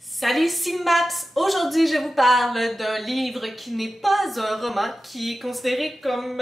Salut Maps! Aujourd'hui, je vous parle d'un livre qui n'est pas un roman, qui est considéré comme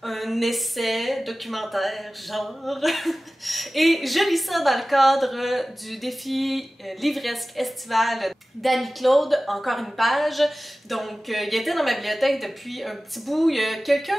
un essai documentaire, genre. Et je lis ça dans le cadre du défi euh, livresque estival d'Annie Claude, encore une page. Donc, euh, il était dans ma bibliothèque depuis un petit bout. Il y a quelqu'un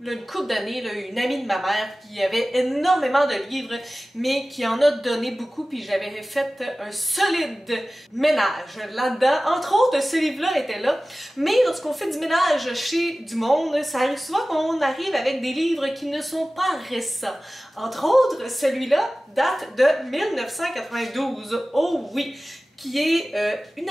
une couple d'années, une amie de ma mère qui avait énormément de livres, mais qui en a donné beaucoup, puis j'avais fait un solide ménage là-dedans. Entre autres, ce livre-là était là. Mais lorsqu'on fait du ménage chez du monde, ça arrive souvent qu'on arrive avec des livres qui ne sont pas récents. Entre autres, celui-là date de 1992. Oh oui! qui est euh, une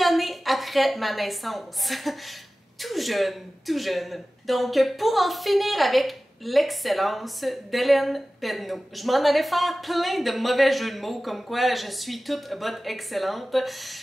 année après ma naissance. tout jeune, tout jeune. Donc, pour en finir avec l'excellence d'Hélène Penneau. Je m'en allais faire plein de mauvais jeux de mots, comme quoi je suis toute botte excellente,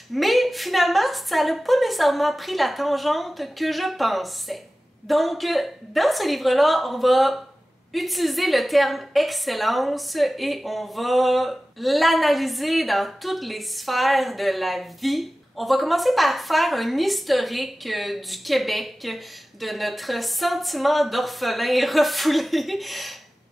mais finalement, ça n'a pas nécessairement pris la tangente que je pensais. Donc, dans ce livre-là, on va utiliser le terme excellence et on va l'analyser dans toutes les sphères de la vie on va commencer par faire un historique euh, du Québec, de notre sentiment d'orphelin refoulé.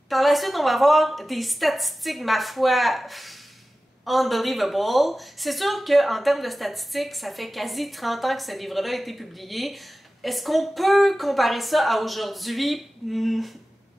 Par la suite, on va avoir des statistiques, ma foi, unbelievable. C'est sûr qu'en termes de statistiques, ça fait quasi 30 ans que ce livre-là a été publié. Est-ce qu'on peut comparer ça à aujourd'hui?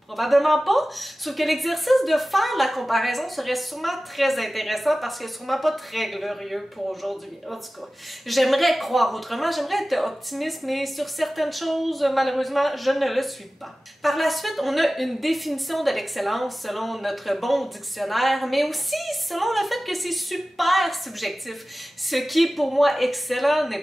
Probablement pas, sauf que l'exercice de faire la comparaison serait sûrement très intéressant parce que sûrement pas très glorieux pour aujourd'hui. En tout cas, j'aimerais croire autrement, j'aimerais être optimiste, mais sur certaines choses, malheureusement, je ne le suis pas. Par la suite, on a une définition de l'excellence selon notre bon dictionnaire, mais aussi selon le fait que c'est super subjectif. Ce qui est pour moi excellent n'est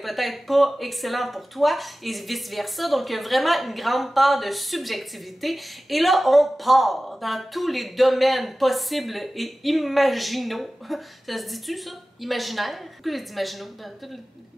peut-être pas excellent pour toi et vice-versa, donc il y a vraiment une grande part de subjectivité. Et là, on part dans tous les domaines possibles et imaginaux. Ça se dit-tu, ça? Imaginaire? Pourquoi j'ai dit imaginaux? Dans tous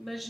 les...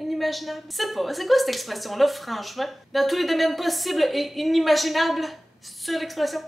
inimaginable? Je sais pas. C'est quoi cette expression-là, franchement? Dans tous les domaines possibles et inimaginables? C'est ça l'expression?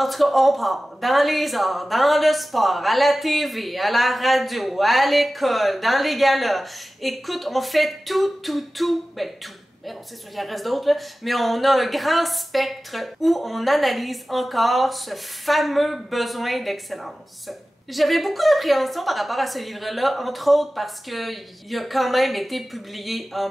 En tout cas, on part dans les arts, dans le sport, à la TV, à la radio, à l'école, dans les galas. Écoute, on fait tout, tout, tout, ben tout mais non, c'est sûr qu'il en reste d'autres, mais on a un grand spectre où on analyse encore ce fameux besoin d'excellence. J'avais beaucoup d'appréhension par rapport à ce livre-là, entre autres parce qu'il a quand même été publié en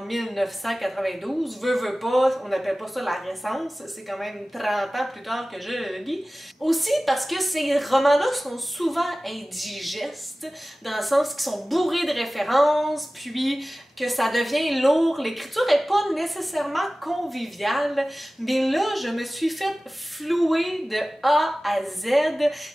1992. Veux, veux pas, on n'appelle pas ça la récence, c'est quand même 30 ans plus tard que je le lis. Aussi parce que ces romans-là sont souvent indigestes, dans le sens qu'ils sont bourrés de références, puis que ça devient lourd. L'écriture est pas nécessairement conviviale, mais là, je me suis fait flouer de A à Z.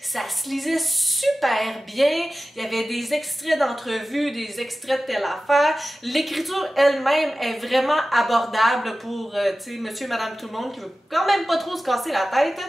Ça se lisait super bien. Il y avait des extraits d'entrevues, des extraits de telle affaire. L'écriture elle-même est vraiment abordable pour, euh, tu sais, monsieur, madame, tout le monde qui veut quand même pas trop se casser la tête.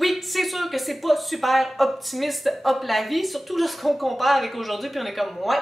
Oui, c'est sûr que c'est pas super optimiste, hop la vie, surtout lorsqu'on compare avec aujourd'hui, puis on est comme, ouais,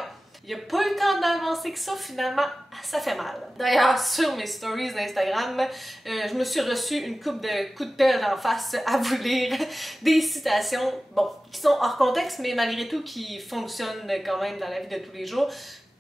il n'y a pas eu temps d'avancer que ça, finalement, ça fait mal. D'ailleurs, sur mes stories d'Instagram, euh, je me suis reçu une coupe de coups de pelle en face à vous lire des citations, bon, qui sont hors contexte, mais malgré tout qui fonctionnent quand même dans la vie de tous les jours.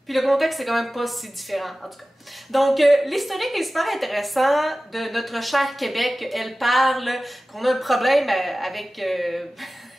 Puis le contexte, c'est quand même pas si différent, en tout cas. Donc, euh, l'historique est super intéressant de notre cher Québec. Elle parle qu'on a un problème euh, avec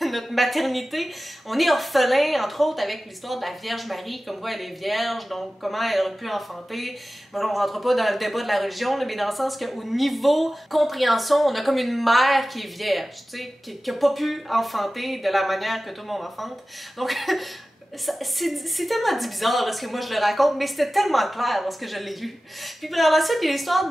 notre maternité. On est orphelin, entre autres, avec l'histoire de la Vierge Marie, comme quoi elle est vierge, donc comment elle aurait pu enfanter. Bon, on rentre pas dans le débat de la religion, mais dans le sens qu'au niveau compréhension, on a comme une mère qui est vierge, tu sais, qui, qui a pas pu enfanter de la manière que tout le monde enfante. Donc, c'est tellement bizarre parce que moi je le raconte, mais c'était tellement clair lorsque je l'ai lu. Puis par la il y a l'histoire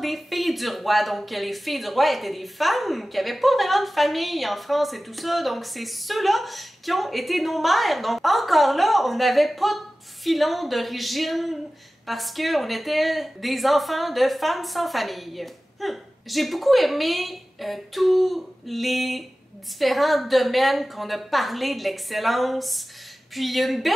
des filles du roi. Donc les filles du roi étaient des femmes qui n'avaient pas vraiment de famille en France et tout ça. Donc c'est ceux-là qui ont été nos mères. Donc encore là, on n'avait pas de filon d'origine parce qu'on était des enfants de femmes sans famille. Hmm. J'ai beaucoup aimé euh, tous les différents domaines qu'on a parlé de l'excellence puis il y a une belle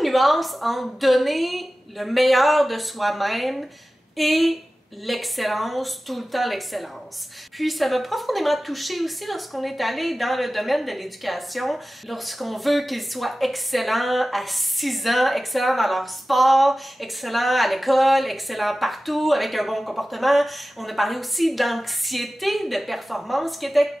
nuance entre donner le meilleur de soi-même et l'excellence, tout le temps l'excellence. Puis ça m'a profondément touchée aussi lorsqu'on est allé dans le domaine de l'éducation, lorsqu'on veut qu'ils soient excellents à 6 ans, excellents dans leur sport, excellents à l'école, excellents partout, avec un bon comportement. On a parlé aussi d'anxiété de performance qui était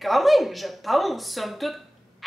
quand même, je pense, somme toute,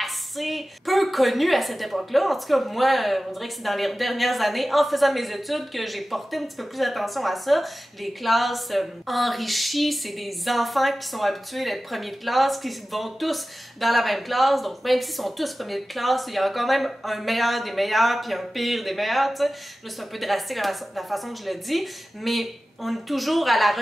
assez peu connu à cette époque-là. En tout cas, moi, euh, on dirait que c'est dans les dernières années, en faisant mes études, que j'ai porté un petit peu plus attention à ça. Les classes euh, enrichies, c'est des enfants qui sont habitués d'être premiers de classe, qui vont tous dans la même classe. Donc, même s'ils sont tous premiers de classe, il y a quand même un meilleur des meilleurs, puis un pire des meilleurs, tu sais. Là, c'est un peu drastique la, la façon que je le dis, mais on est toujours à la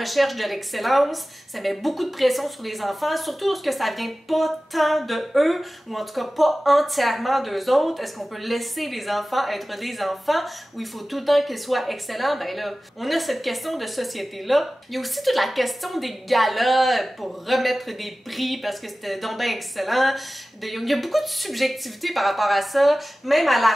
recherche de l'excellence. Ça met beaucoup de pression sur les enfants, surtout lorsque ça vient pas tant de eux, ou en tout cas pas entièrement d'eux autres. Est-ce qu'on peut laisser les enfants être des enfants, ou il faut tout le temps qu'ils soient excellents? Ben là, on a cette question de société-là. Il y a aussi toute la question des galas pour remettre des prix parce que c'était donc bien excellent. Il y a beaucoup de subjectivité par rapport à ça. Même à la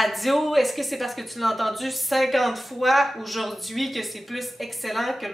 radio, est-ce que c'est parce que tu l'as entendu 50 fois aujourd'hui que c'est plus excellent? Que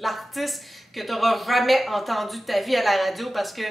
l'artiste que tu n'auras jamais entendu de ta vie à la radio parce que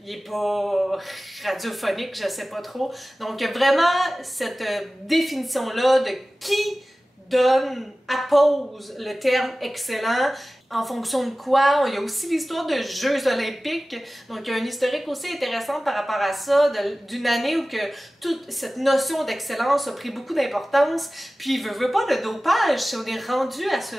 il est pas radiophonique, je sais pas trop. Donc vraiment cette euh, définition là de qui donne, appose le terme excellent en fonction de quoi. Il y a aussi l'histoire de Jeux olympiques. Donc, il y a un historique aussi intéressant par rapport à ça, d'une année où que toute cette notion d'excellence a pris beaucoup d'importance. Puis, veut, veut pas le dopage. Si on est rendu à se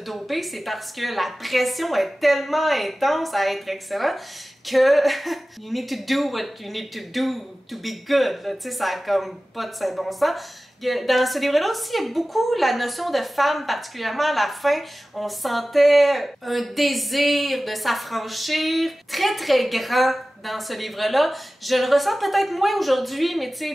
doper, c'est parce que la pression est tellement intense à être excellent que you need to do what you need to do to be good. Tu sais, ça a comme pas de bon sens. Dans ce livre-là aussi, il y a beaucoup la notion de femme, particulièrement à la fin. On sentait un désir de s'affranchir très très grand dans ce livre-là. Je le ressens peut-être moins aujourd'hui, mais tu sais,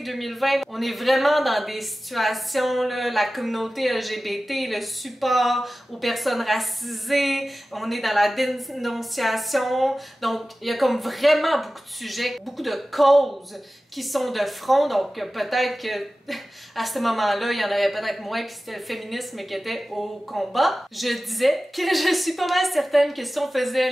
2020, on est vraiment dans des situations, là, la communauté LGBT, le support aux personnes racisées, on est dans la dénonciation, donc il y a comme vraiment beaucoup de sujets, beaucoup de causes qui sont de front, donc peut-être que à ce moment-là, il y en avait peut-être moins, puis c'était le féminisme qui était au combat. Je disais que je suis pas mal certaine que si on faisait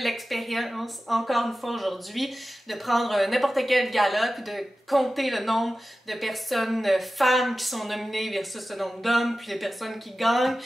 l'expérience, encore une fois aujourd'hui, de prendre n'importe quel gala, puis de compter le nombre de personnes euh, femmes qui sont nominées versus le nombre d'hommes, puis les personnes qui gagnent,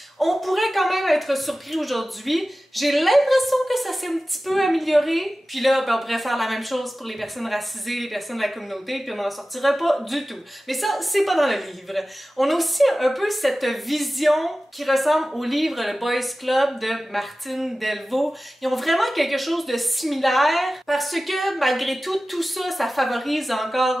on pourrait quand même être surpris aujourd'hui. J'ai l'impression que ça s'est un petit peu amélioré. Puis là, ben, on pourrait faire la même chose pour les personnes racisées, les personnes de la communauté, puis on n'en sortira pas du tout. Mais ça, c'est pas dans le livre. On a aussi un peu cette vision qui ressemble au livre Le Boys Club de Martine Delvaux. Ils ont vraiment quelque chose de similaire parce que malgré tout, tout ça, ça favorise encore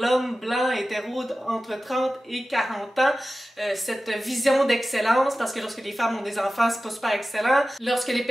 l'homme blanc hétéro entre 30 et 40 ans. Euh, cette vision d'excellence parce que lorsque les femmes ont des enfants, c'est pas super excellent. Lorsque les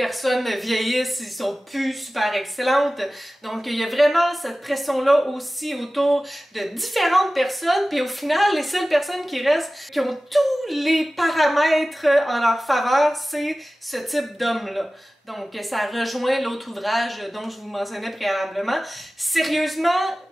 vieillissent, ils sont plus super excellentes. Donc, il y a vraiment cette pression-là aussi autour de différentes personnes. Puis au final, les seules personnes qui restent, qui ont tous les paramètres en leur faveur, c'est ce type d'homme-là. Donc, ça rejoint l'autre ouvrage dont je vous mentionnais préalablement. Sérieusement,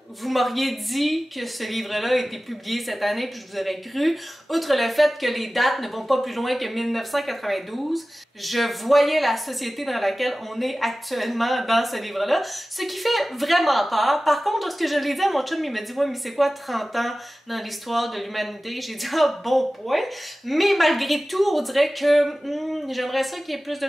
vous m'auriez dit que ce livre-là a été publié cette année, puis je vous aurais cru. Outre le fait que les dates ne vont pas plus loin que 1992, je voyais la société dans laquelle on est actuellement dans ce livre-là, ce qui fait vraiment peur. Par contre, lorsque je l'ai dit à mon chum, il m'a dit « Ouais, mais c'est quoi 30 ans dans l'histoire de l'humanité? » J'ai dit « Ah, bon point! » Mais malgré tout, on dirait que hmm, j'aimerais ça qu'il y ait plus de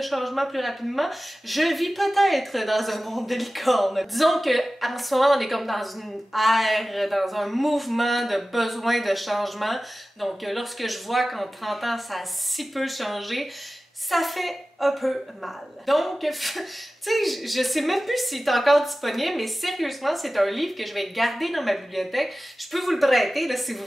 changements plus rapidement. Je vis peut-être dans un monde de licorne. Disons que en ce moment, on est comme dans une ère, dans un mouvement de besoin de changement. Donc, lorsque je vois qu'en 30 ans, ça a si peu changé, ça fait un peu mal. Donc, tu sais, je sais même plus s'il est encore disponible, mais sérieusement, c'est un livre que je vais garder dans ma bibliothèque. Je peux vous le prêter, là, si vous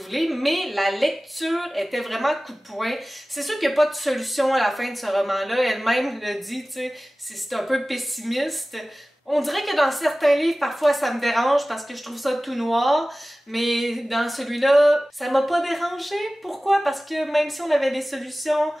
voulez, mais la lecture était vraiment coup de poing. C'est sûr qu'il n'y a pas de solution à la fin de ce roman-là. Elle-même le dit, tu sais, c'est un peu pessimiste. On dirait que dans certains livres, parfois, ça me dérange parce que je trouve ça tout noir, mais dans celui-là, ça m'a pas dérangé. Pourquoi? Parce que même si on avait des solutions,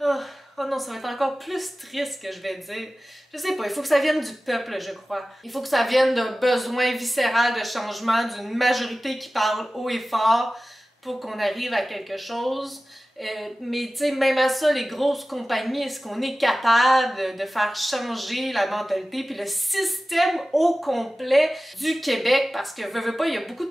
oh, oh, non, ça va être encore plus triste que je vais dire. Je sais pas, il faut que ça vienne du peuple, je crois. Il faut que ça vienne d'un besoin viscéral de changement, d'une majorité qui parle haut et fort pour qu'on arrive à quelque chose. Euh, mais tu sais, même à ça, les grosses compagnies, est-ce qu'on est capable de, faire changer la mentalité puis le système au complet du Québec? Parce que, veux pas, il y a beaucoup de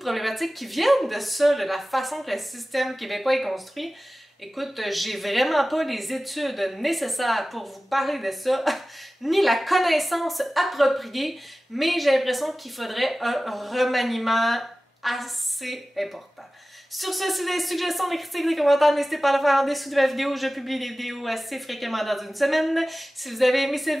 problématiques qui viennent de ça, de la façon que le système québécois est construit. Écoute, j'ai vraiment pas les études nécessaires pour vous parler de ça, ni la connaissance appropriée, mais j'ai l'impression qu'il faudrait un remaniement assez important. Sur ce, si vous avez des suggestions, des critiques, des commentaires, n'hésitez pas à le faire en dessous de ma vidéo. Je publie des vidéos assez fréquemment dans une semaine. Si vous avez aimé cette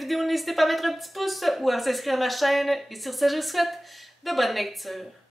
vidéo, n'hésitez pas à mettre un petit pouce ou à s'inscrire à ma chaîne. Et sur ce, je vous souhaite de bonnes lectures.